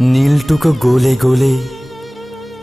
নীলটুকো গোলে গোলে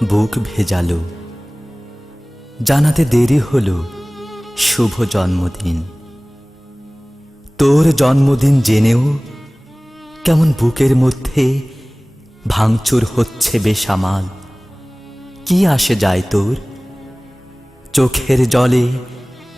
বুক ভেজালো। জানাতে দেরি হলো শুভ জন্মদিন। তোর জন্মদিন জেনেও কেমন বুকের মধ্যে ভাঙচুর হচ্ছে বেসামাল। কি আসে যায় তোর? চোখের জলে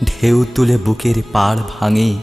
ঢেউ তুলে বুকের পাড় ভাঙে,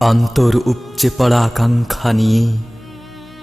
অন্তর উপচে পড়া আকাঙ্ক্ষা নিয়ে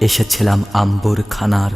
এসেছিলাম আম্বর খানার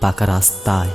পাকা রাস্তায়,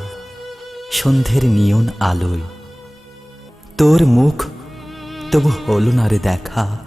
সন্ধ্যের নিয়ন আলোয়। তোর মুখ তবু হলো না রে দেখা,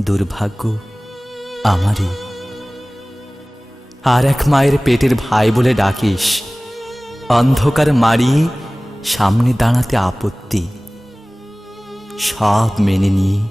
দুর্ভাগ্য আমারই। আর এক মায়ের পেটের ভাই বলে ডাকিস, অন্ধকার মারিয়ে সামনে দাঁড়াতে আপত্তি। সব মেনে নিয়ে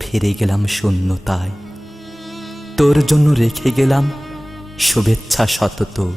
ফিরে গেলাম শূন্যতায়। তোর জন্য রেখে গেলাম শুভেচ্ছা সতত।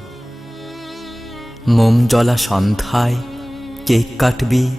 মোম জলা সন্ধ্যায় কেক কাটবি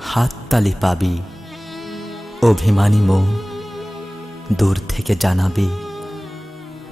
হাততালি পাবি। অভিমানী মৌ দূর থেকে জানাবি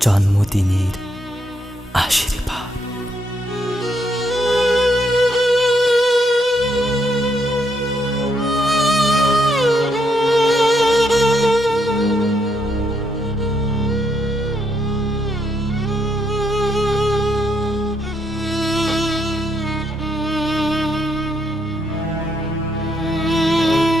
জন্মদিনের